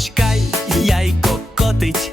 Почкай, яйко котить,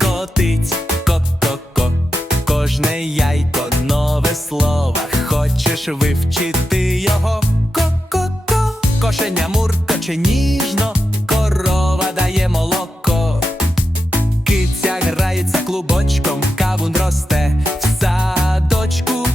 котить, ко-ко-ко. Кожне яйко нове слово. Хочеш вивчити його? Ко-ко-ко. Кошеня муркоче ніжно, корова дає молоко, киця грається клубочком, кавун росте в садочку,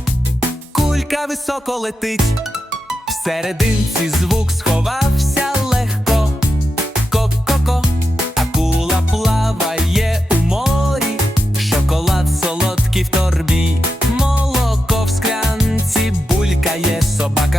кулька високо летить, всерединці звук сховав.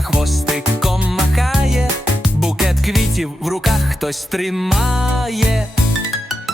Хвостиком махає, букет квітів в руках хтось тримає.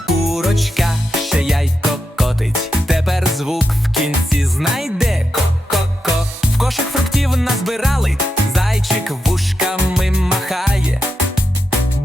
Курочка ще яйко котить. Тепер звук в кінці знайде ко-ко-ко. В кошик фруктів назбирали, зайчик вушками махає,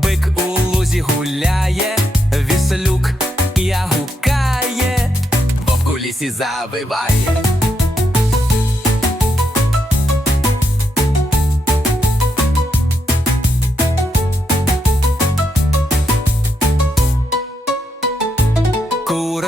бик у лузі гуляє, віслюк і гукає, вовк у лісі завиває.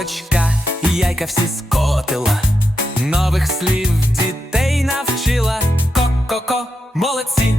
Курочка, яйка всі скотила, нових слів дітей навчила. Ко-ко-ко, молодці,